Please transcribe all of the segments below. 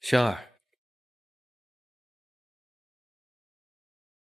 轩儿，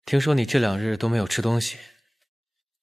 听说你这两日都没有吃东西，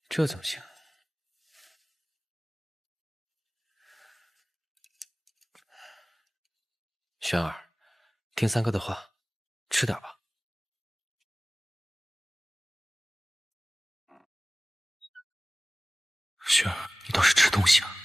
这怎么行？轩儿，听三哥的话，吃点吧。轩儿，你倒是吃东西啊！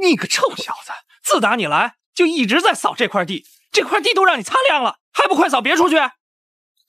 你个臭小子，自打你来就一直在扫这块地，这块地都让你擦亮了，还不快扫别出去？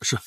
是。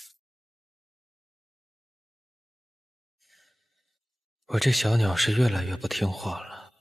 我这小鸟是越来越不听话了，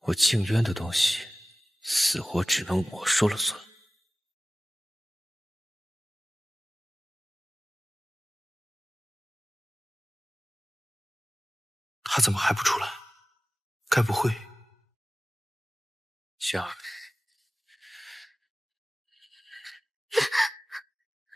我静渊的东西，死活只能我说了算。他怎么还不出来？该不会……轩儿，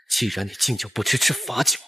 既然你敬酒不吃吃罚酒，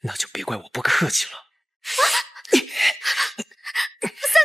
那就别怪我不客气了。三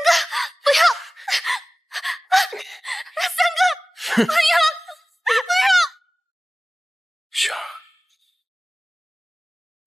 哥，不要！三哥，不要！不要！轩儿，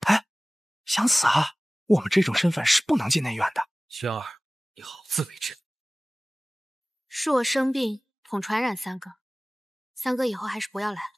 哎，想死啊？我们这种身份是不能进内院的。轩儿，你好自为之。是我生病捅传染三哥，三哥以后还是不要来了。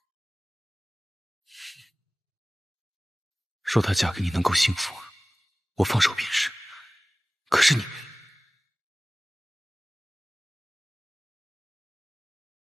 若她嫁给你能够幸福，我放手便是。可是你，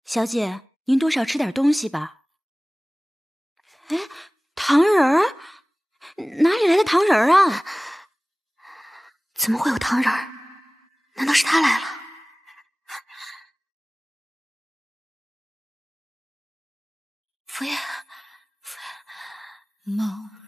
小姐，您多少吃点东西吧。哎，糖人儿，哪里来的糖人儿啊？怎么会有糖人儿？难道是他来了？夫爷，夫爷，貌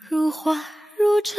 如花如尘，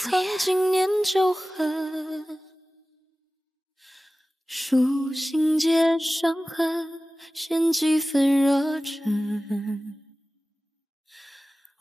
曾经念旧恨，书信皆伤痕，献几分热忱，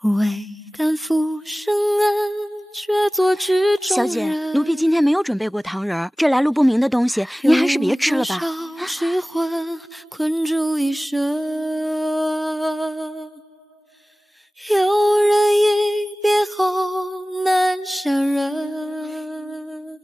未敢负生恩。小姐，奴婢今天没有准备过糖人儿，这来路不明的东西，您还是别吃了吧。有人一别后难相认，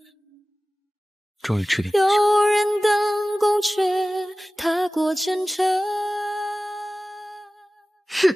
终于吃点。有人等宫阙，踏过前尘。哼，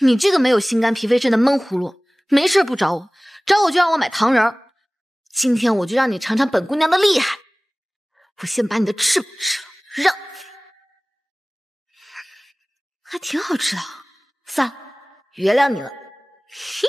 你这个没有心肝脾肺肾的闷葫芦，没事不找我。找我就让我买糖人儿，今天我就让你尝尝本姑娘的厉害。我先把你的翅膀吃了，让还挺好吃的。算了，原谅你了。嘿。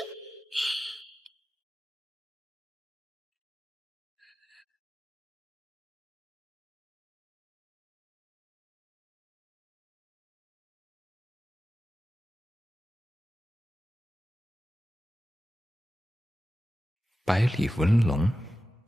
百里文龙，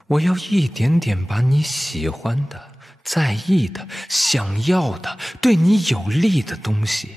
我要一点点把你喜欢的、在意的、想要的、对你有利的东西，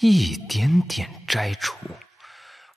一点点摘除。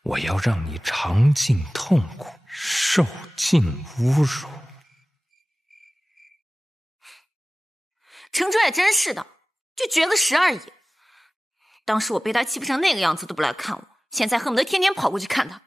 我要让你尝尽痛苦，受尽侮辱。程卓也真是的，就绝个食而已。当时我被他欺负成那个样子都不来看我，现在恨不得天天跑过去看他。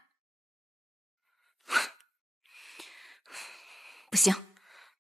不行，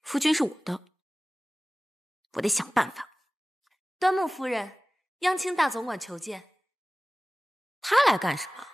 夫君是我的，我得想办法。端木夫人，央青大总管求见。他来干什么？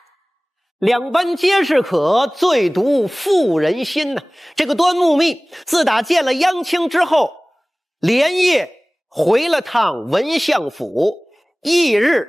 两般皆是可，最毒妇人心呐。这个端木密自打见了央青之后，连夜回了趟文相府。翌日，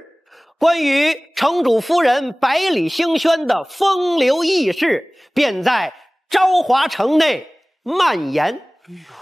关于城主夫人百里星轩的风流轶事，便在昭华城内。蔓延，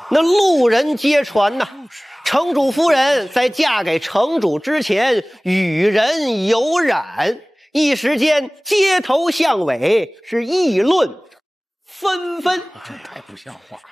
那路人皆传呐。城主夫人在嫁给城主之前与人有染，一时间街头巷尾是议论纷纷。这太不像话了！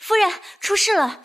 夫人出事了！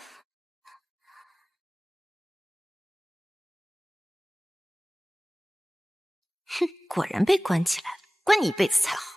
哼，果然被关起来了，关你一辈子才好。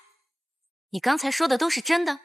你刚才说的都是真的？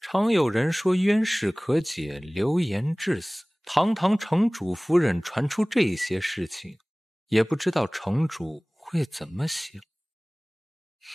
常有人说冤事可解，流言致死。堂堂城主夫人传出这些事情，也不知道城主会怎么想。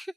哼！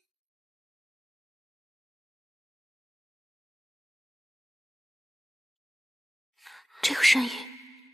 这个声音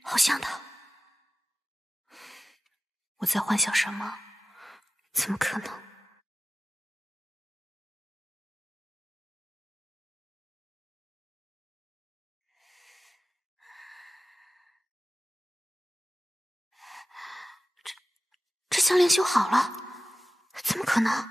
好像他，我在幻想什么？怎么可能？项链修好了？怎么可能？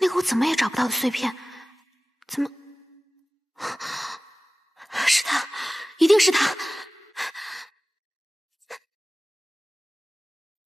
那个我怎么也找不到的碎片，怎么？是他，一定是他！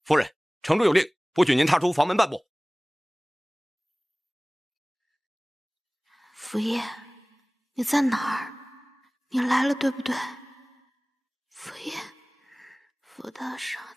夫人，城主有令，不许您踏出房门半步。福叶，你在哪儿？你来了，对不对？福叶，福大傻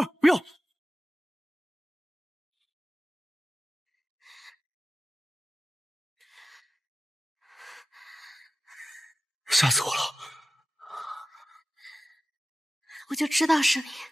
不要！吓死我了！我就知道是你。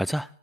还在。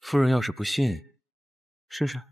夫人要是不信，试试。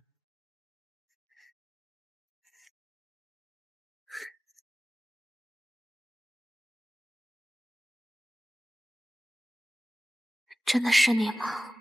真的是你吗？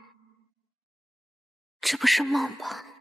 这不是梦吧？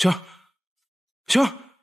萱儿，萱儿，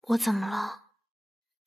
我怎么了？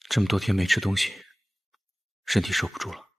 这么多天没吃东西，身体受不住了。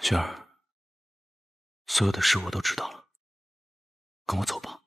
雪儿。所有的事我都知道了，跟我走吧。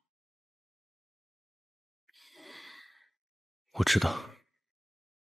我知道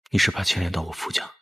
你是怕牵连到我傅家，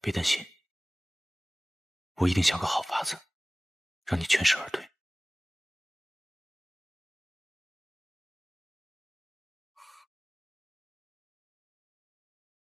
别担心，我一定想个好法子，让你全身而退。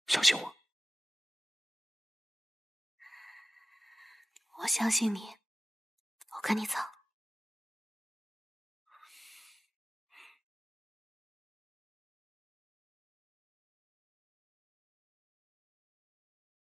相信我，我相信你。我跟你走，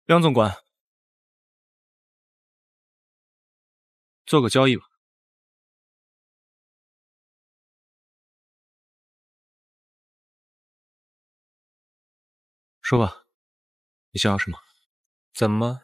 梁总管，做个交易吧。说吧，你想要什么？怎么，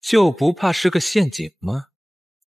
就不怕是个陷阱吗？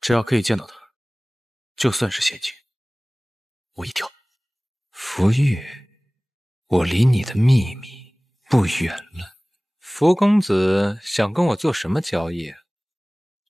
只要可以见到他，就算是陷阱，我一跳。福玉，我离你的秘密不远了。福公子想跟我做什么交易？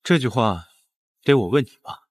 这句话得我问你吧。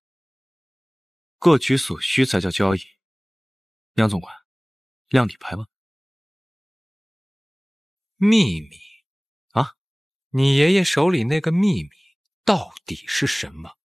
各取所需才叫交易。杨总管，亮底牌吗？秘密啊？你爷爷手里那个秘密到底是什么？